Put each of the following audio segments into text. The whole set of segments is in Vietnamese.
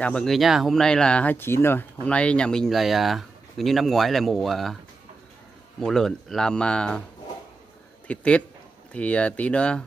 Chào mọi người nha, hôm nay là 29 rồi. Hôm nay nhà mình lại uh, như năm ngoái là mổ uh, mổ lợn làm uh, thịt Tết. Thì uh, tí nữa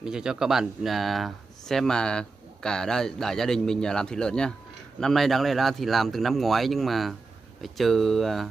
mình sẽ cho các bạn uh, xem mà cả đa, đại gia đình mình uh, làm thịt lợn nhá Năm nay đáng lẽ ra thì làm từ năm ngoái nhưng mà phải chờ uh,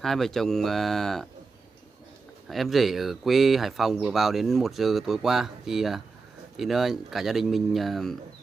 hai vợ chồng uh, em rể ở quê Hải Phòng vừa vào đến 1 giờ tối qua. Thì uh, thì nữa cả gia đình mình uh,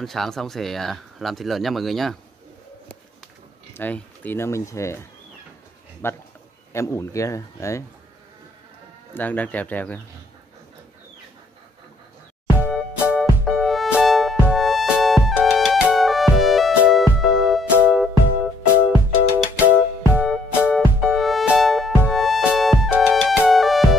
ăn sáng xong sẽ à, làm thịt lợn nha mọi người nhá. Đây, tí nữa mình sẽ bắt em ủn kia, đấy. Đang đang trèo trèo kìa.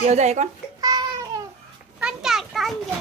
Điều dày con con chạy con gì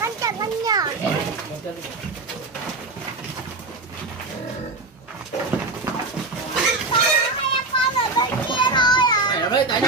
con chạy con nhỏ con ở bên kia thôi à đấy cái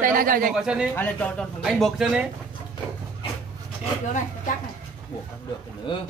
Đây này, rồi. Buộc ở chân đi. cho cho Anh buộc chân đi. điều này chắc này buộc không được nữa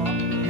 Lên.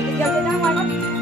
Gầy thì điều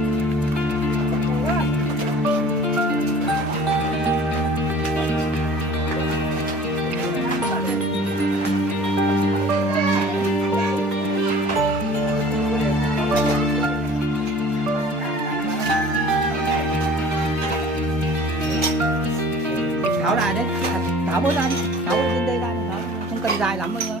đấy. Tháo bớt ra đi. Tháo bớt lên đây ra nó không cần dài lắm nữa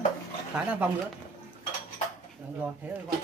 tháo ra vòng nữa. Được rồi thế rồi con.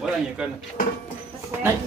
Bố là nhiều cân. đấy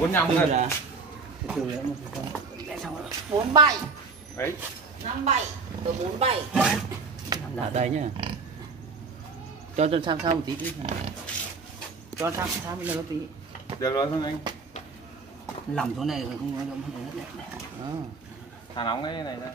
45 từ cân. là từ từ đấy mà con. Bốn bảy. Đấy. năm bảy. Từ bốn bảy. Là đây nhá. Cho cho sao sao một tí tí. Cho sao bây giờ tí. Được rồi thôi anh. Lỏng chỗ này rồi không có không có đất này đó Thả nóng cái này ra.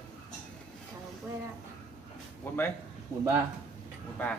Bốn mấy? một ba Bốn ba.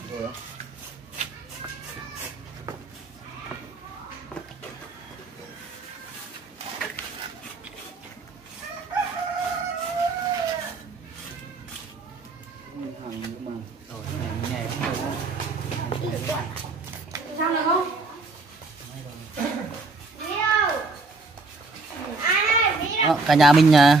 À, cả nhà mình à,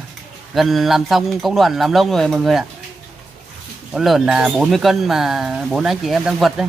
gần làm xong công đoạn làm lông rồi mọi người ạ. Con lợn là 40 cân mà bốn anh chị em đang vật đấy.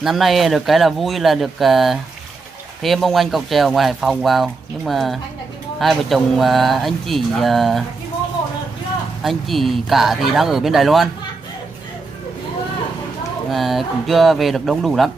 Năm nay được cái là vui là được à, thêm ông anh cọc trèo ngoài Hải Phòng vào. Nhưng mà hai vợ chồng à, anh chị à, anh chị cả thì đang ở bên Đài Loan. À, cũng chưa về được đông đủ lắm.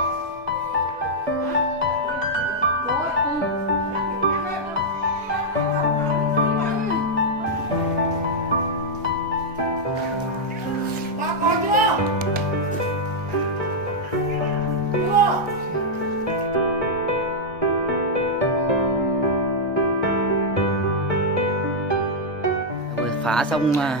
Xong à,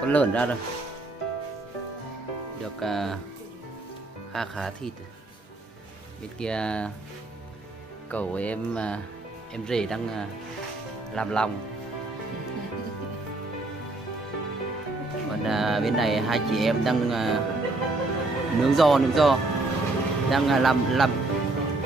con lợn ra rồi. Được à, khá khá thịt. Bên kia cậu em à, em rể đang à, làm lòng. Còn à, bên này hai chị em đang nướng giò nướng giò. Đang làm làm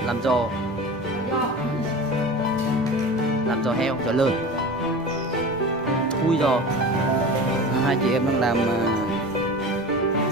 làm giò. Làm giò heo giò lợn thui giò hai chị em đang làm à,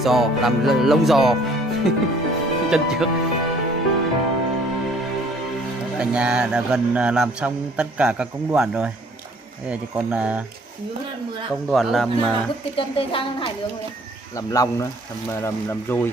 giò làm lông giò. Chân trước. Cả nhà đã gần à, làm xong tất cả các công đoạn rồi. Bây giờ chỉ còn à, công đoạn làm rồi. làm lòng nữa làm làm làm dùi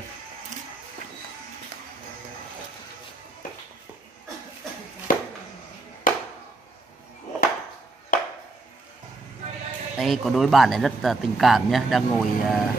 đây có đôi bạn này rất là tình cảm nhé, đang ngồi uh,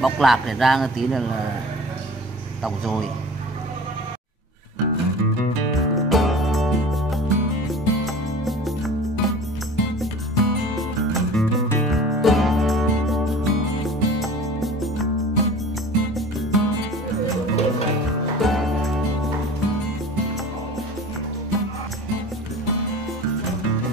bóc lạc để ra tí nữa là tổng rồi.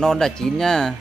Lòng non đã chín nhá.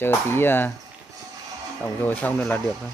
Chờ tí à, tổng rồi xong rồi là được thôi.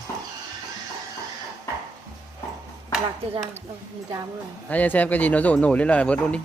Lạc chưa ra, đâu, mình ra rồi. Hãy xem cái gì nó rổ nổi lên là vớt luôn đi.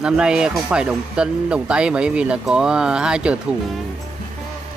Năm nay không phải đồng tân đồng tay mấy vì là có hai trợ thủ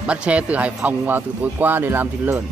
bắt xe từ Hải Phòng vào từ tối qua để làm thịt lợn.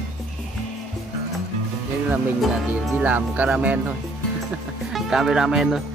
Nên là mình chỉ đi làm caramel thôi cameraman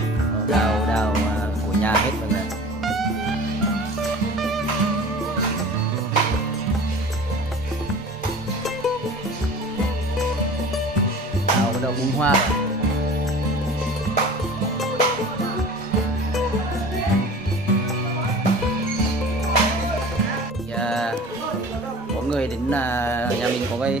là nhà mình có cái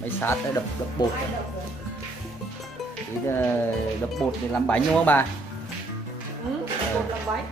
máy sát để đập đập bột. À, đập bột để làm bánh đúng không bà? Ừ, bột làm bánh.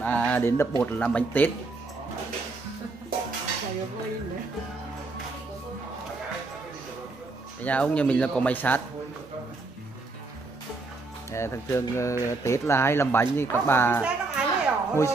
bà đến đập bột làm bánh tết. Cái nhà ông nhà mình là có máy sát Ờ, thường thường ờ, Tết là hay làm bánh thì các bà hồi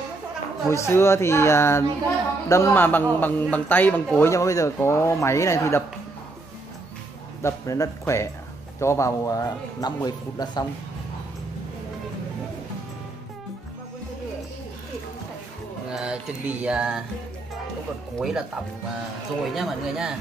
hồi xưa thì à, đâm mà bằng bằng bằng tay bằng cối nhưng mà bây giờ có máy này thì đập. Đập nó rất khỏe cho vào à, năm 10 phút là xong. À, chuẩn bị à, lúc còn cuối là tẩm à, rồi nhá mọi người nhá.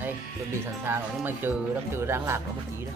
Đây chuẩn bị sẵn sàng rồi nhưng mà trừ đâm trừ rang lạc có một tí đó.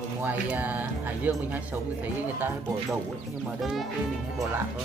Ở ngoài à, hải dương mình hay sống thì thấy người ta hay bỏ đậu ấy, nhưng mà đây mình hay bỏ lạc thôi.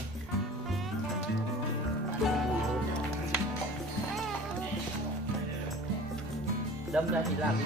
Đâm ra thì làm đi.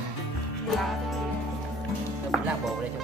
Đâm mình làm bộ đây cho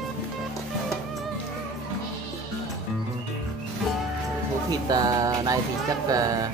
số thịt à, này thì chắc à,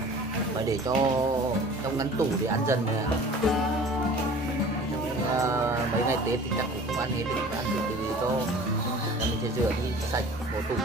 phải để cho trong ngăn tủ để ăn dần rồi. À, mấy ngày tết thì chắc cũng không ăn hết được, ăn từ từ cho mình sẽ rửa đi sạch bỏ tủ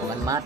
bỏ ngăn mát.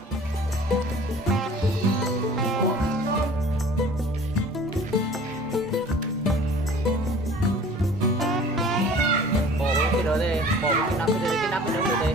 Nữa cái bỏ cái nắp cái cái nắp nữa đó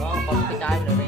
đó còn cái chai nữa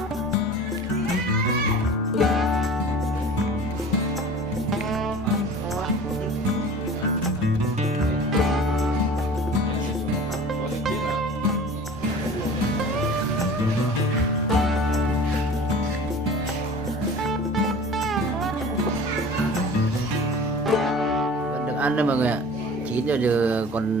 ăn đấy mọi người ạ chín rồi giờ còn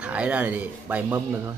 thái ra để bày mâm được thôi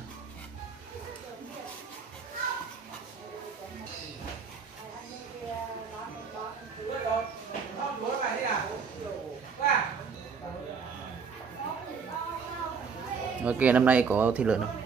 Ok năm nay có thịt lợn không?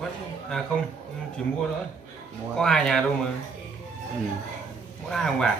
Có chứ. À không, chỉ mua thôi. Mua. Có ai nhà đâu mà. Ừ. Mỗi ai không bà.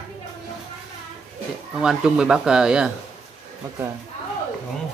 Không ăn chung với bác à, ấy à? Bác à, Đúng.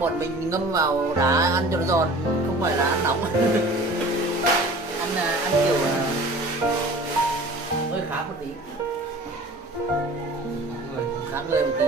bọn mình ngâm vào đá ăn cho nó giòn, không phải là ăn nóng ăn à, ăn kiểu là hơi một tí. Người khá người một tí.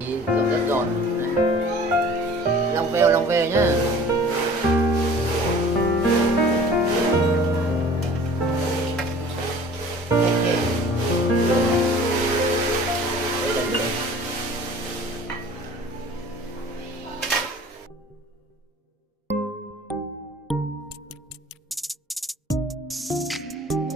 Thì rất giòn Long lòng veo lòng veo nhá.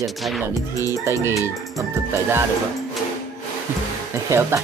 Đây Thanh là đi thi tay nghề ẩm thực tại gia được rồi khéo tay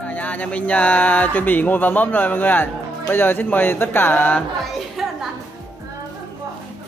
Cả nhà nhà mình uh, chuẩn bị ngồi vào mâm rồi mọi người ạ. Bây giờ xin mời tất cả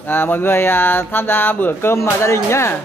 à, mọi người à, tham gia bữa cơm mà gia đình nhá.